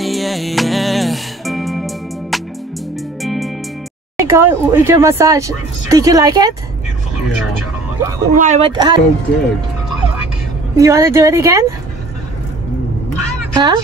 yeah, yeah. Go with your massage. Did you like it? Yeah. Why? What? How, So good. you want to do it again? Huh?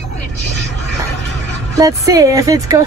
Let's see if it's go.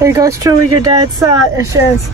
It goes through with your dad's uh, insurance.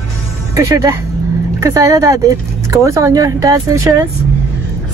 Cause your dad. Cause I know that it goes on your dad's insurance.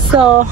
So.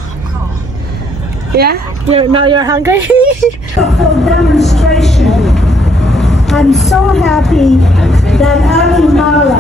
Yeah. You're now you're hungry. beautiful demonstration. I'm so happy that Ali Mallah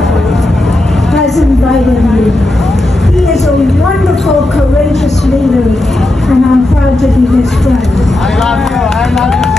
has invited me. He is a wonderful, courageous leader, and I'm proud to be his friend. I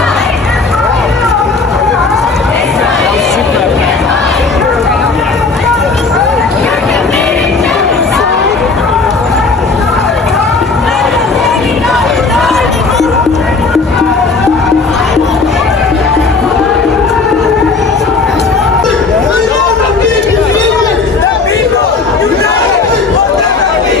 I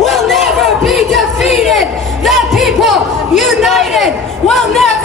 will never be defeated. The people united will never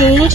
Oh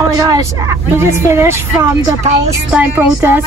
my gosh, we just finished from the Palestine protest.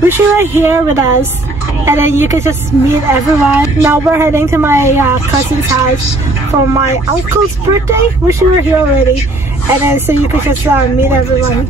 Wish you were here with us, and then you could just meet everyone. Now we're heading to my uh, cousin's house for my uncle's birthday. Wish you were here already, and then so you could just uh, meet everyone.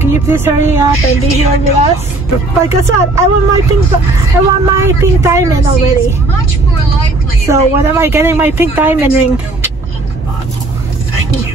Can you please hurry up and be here with us? But guess what? I want my pink. I want my pink diamond already. much more likely So when am I getting my pink diamond ring?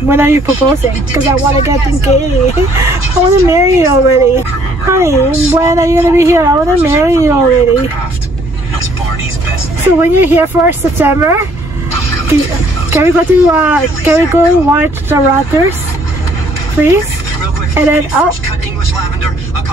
When are you proposing? Because I want to get engaged. I want to marry you already. Honey, when are you going to be here? I want to marry you already. So when you're here for September, can, we go to, uh, can we go watch the Raptors? Please? And then, oh,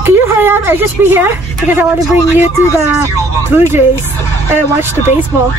can you hurry up and just be here? Because I want to bring you to the Blue Jays and watch the baseball.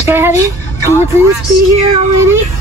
Okay, honey? Can you please be here already?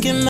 Thinking